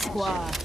squad.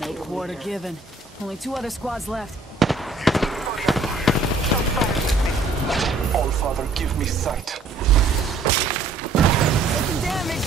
No quarter given. Only two other squads left. All father, give me sight. Taking damage.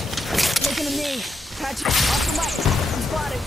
Making a knee. Patch off the mic. I'm spotted.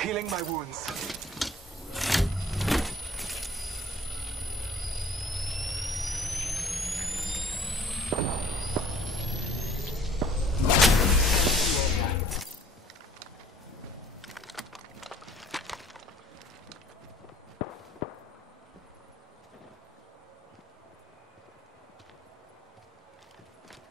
Healing my wounds.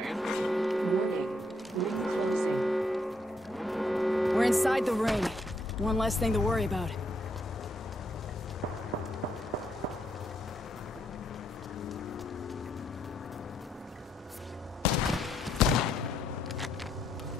Let's go this way. Warning. Ring closing. We're inside the ring. One less thing to worry about.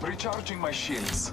Recharging my shields.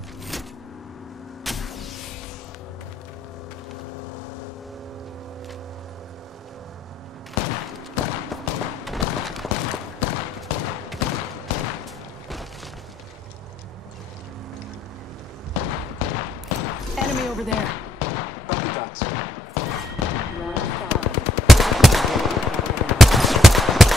Over there.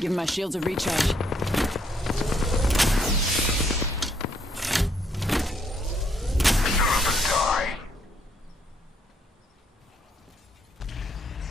Give my shields a recharge.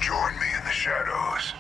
Join me in the shadows.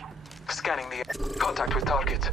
Scanning the contact with target.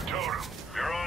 The totem. You're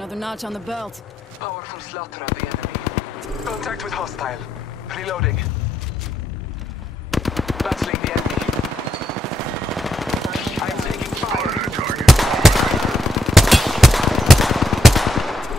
Another notch on the belt. Powerful slaughter of the enemy. Contact with hostile. Reloading. Battling the enemy. I'm taking fire. Fire the target.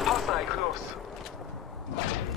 Hostile close.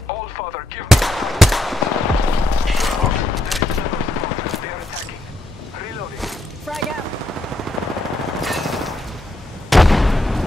All father, give me. There is another squad. They are attacking. Reloading. Frag out.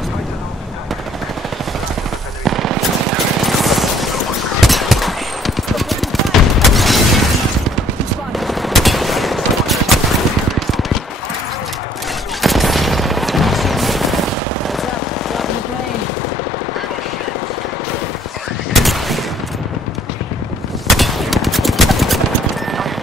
Fight along the tank. Spotted. Heads up. Dropping the plane.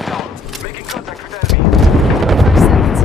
Down. Making contact with enemy. Five seconds.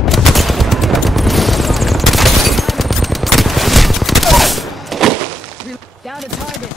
Re- Down to target.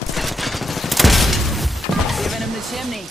Giving him the chimney.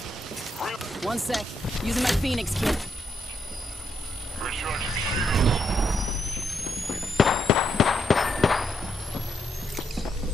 One sec. Using my Phoenix kit.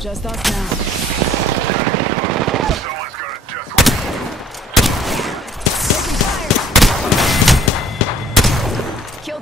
Just us now.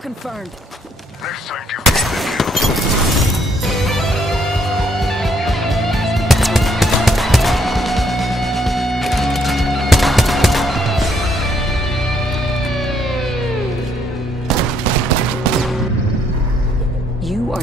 Someone's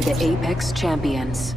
the Apex Champions.